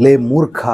ಲೇ ಮೂರ್ಖ,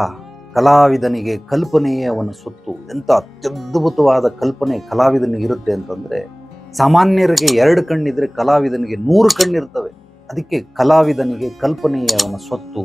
ಕಲಾವಿದನಿಗೆ ಕಲ್ಪನೆಯೇ ಅವನ ಸೊತ್ತು. ಎಂಥ ಅತ್ಯದ್ಭುತವಾದ ಕಲ್ಪನೆ ಕಲಾವಿದನಿಗೆ ಇರುತ್ತೆ ಅಂತಂದ್ರೆ, ಸಾಮಾನ್ಯರಿಗೆ ಎರಡು ಕಣ್ಣಿದ್ರೆ ಕಲಾವಿದನಿಗೆ ನೂರು ಕಣ್ಣಿರ್ತವೆ. ಅದಕ್ಕೆ ಕಲಾವಿದನಿಗೆ ಕಲ್ಪನೆಯೇ ಅವನ ಸ್ವತ್ತು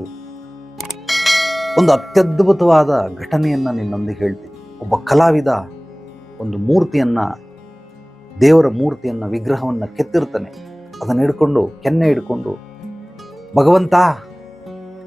ಒಂದು ಅತ್ಯದ್ಭುತವಾದ ಘಟನೆಯನ್ನ ನಿನ್ನೊಂದಿಗೆ ಹೇಳ್ತೀನಿ. ಒಬ್ಬ ಕಲಾವಿದ ಒಂದು ಮೂರ್ತಿಯನ್ನ, ದೇವರ ಮೂರ್ತಿಯನ್ನ, ವಿಗ್ರಹವನ್ನ ಕೆತ್ತಿರ್ತಾನೆ. ಅದನ್ನ ಹಿಡ್ಕೊಂಡು, ಕೆನ್ನೆ ಹಿಡ್ಕೊಂಡು, ಭಗವಂತ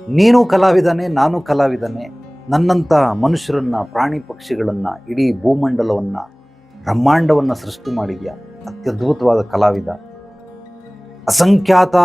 ನೀನು ಕಲಾವಿದನೆ, ನಾನು ಕಲಾವಿದನೆ. ನನ್ನಂಥ ಮನುಷ್ಯರನ್ನ, ಪ್ರಾಣಿ ಪಕ್ಷಿಗಳನ್ನ, ಇಡೀ ಭೂಮಂಡಲವನ್ನ, ಬ್ರಹ್ಮಾಂಡವನ್ನ ಸೃಷ್ಟಿ ಮಾಡಿದ್ಯಾ? ಅತ್ಯದ್ಭುತವಾದ ಕಲಾವಿದ. ಅಸಂಖ್ಯಾತ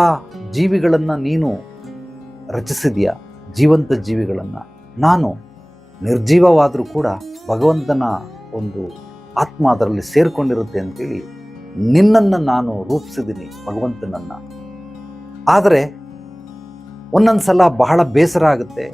ಜೀವಿಗಳನ್ನ ನೀನು ರಚಿಸಿದ್ಯಾ? ಜೀವಂತ ಜೀವಿಗಳನ್ನ. ನಾನು ನಿರ್ಜೀವವಾದರೂ ಕೂಡ ಭಗವಂತನ ಒಂದು ಆತ್ಮ ಅದರಲ್ಲಿ ಸೇರಿಕೊಂಡಿರುತ್ತೆ ಅಂತೇಳಿ ನಿನ್ನನ್ನು ನಾನು ರೂಪಿಸಿದ್ದೀನಿ ಭಗವಂತನನ್ನು. ಆದರೆ ಒಂದೊಂದ್ಸಲ ಬಹಳ ಬೇಸರ ಆಗುತ್ತೆ.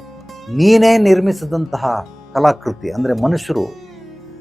ನೀನೇ ನಿರ್ಮಿಸಿದಂತಹ ಕಲಾಕೃತಿ, ಅಂದರೆ ಮನುಷ್ಯರು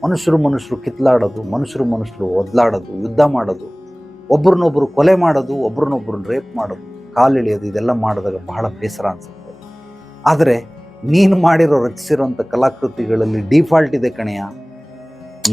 ಮನುಷ್ಯರು ಮನುಷ್ಯರು ಕಿತ್ಲಾಡೋದು, ಮನುಷ್ಯರು ಮನುಷ್ಯರು ಒದ್ಲಾಡೋದು, ಯುದ್ಧ ಮಾಡೋದು ಒಬ್ರನ್ನೊಬ್ಬರು ಕೊಲೆ ಮಾಡೋದು ಒಬ್ರನ್ನೊಬ್ಬರು ರೇಪ್ ಮಾಡೋದು ಕಾಲಿಳಿಯೋದು ಇದೆಲ್ಲ ಮಾಡಿದಾಗ ಬಹಳ ಬೇಸರ ಅನಿಸುತ್ತೆ. ಆದರೆ ನೀನು ಮಾಡಿರೋ ರಚಿಸಿರೋಂಥ ಕಲಾಕೃತಿಗಳಲ್ಲಿ ಡಿಫಾಲ್ಟ್ ಇದೆ ಕಣೆಯ?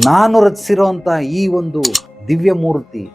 ನಾನು ರಚಿಸಿರೋಂಥ ಈ ಒಂದು ದಿವ್ಯ ಮೂರ್ತಿ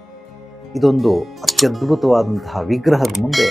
ಇದೊಂದು ಅತ್ಯದ್ಭುತವಾದಂತಹ ವಿಗ್ರಹದ ಮುಂದೆ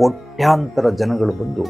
ಕೋಟ್ಯಾಂತರ ಜನಗಳು ಬಂದು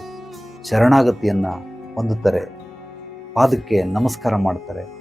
ಶರಣಾಗತಿಯನ್ನು ಹೊಂದುತ್ತಾರೆ. ಪಾದಕ್ಕೆ ನಮಸ್ಕಾರ ಮಾಡ್ತಾರೆ.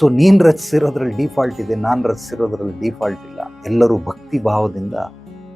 ಸೊ ನೀನು ರಚಿಸಿರೋದ್ರಲ್ಲಿ ಡಿಫಾಲ್ಟ್ ಇದೆ, ನಾನು ರಚಿಸಿರೋದ್ರಲ್ಲಿ ಡಿಫಾಲ್ಟ್ ಇಲ್ಲ. ಎಲ್ಲರೂ ಭಕ್ತಿ ಭಾವದಿಂದ,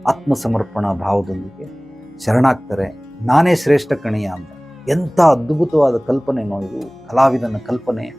ಆತ್ಮಸಮರ್ಪಣಾ ಭಾವದೊಂದಿಗೆ ಶರಣಾಗ್ತಾರೆ. ನಾನೇ ಶ್ರೇಷ್ಠ ಕಣಿಯ ಅಂತ. ಎಂಥ ಅದ್ಭುತವಾದ ಕಲ್ಪನೆ ಇದು, ಕಲಾವಿದನ ಕಲ್ಪನೆ.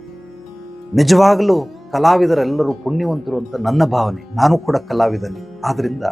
ನಿಜವಾಗಲೂ ಕಲಾವಿದರೆಲ್ಲರೂ ಪುಣ್ಯವಂತರು ಅಂತ ನನ್ನ ಭಾವನೆ. ನಾನು ಕೂಡ ಕಲಾವಿದನೇ. ಆದ್ದರಿಂದ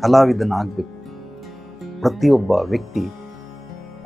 ಕಲಾವಿದನಾಗಬೇಕು. ಪ್ರತಿಯೊಬ್ಬ ವ್ಯಕ್ತಿ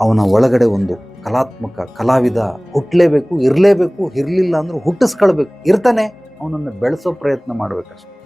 ಅವನ ಒಳಗಡೆ ಒಂದು ಕಲಾತ್ಮಕ, ಕಲಾವಿದ ಹುಟ್ಟಲೇಬೇಕು ಇರಲೇಬೇಕು, ಇರಲಿಲ್ಲ ಅಂದ್ರೆ ಹುಟ್ಟಿಸ್ಕೊಳ್ಬೇಕು. ಇರ್ತಾನೆ, ಅವನನ್ನು ಬೆಳೆಸೋ ಪ್ರಯತ್ನ ಮಾಡಬೇಕಷ್ಟೆ.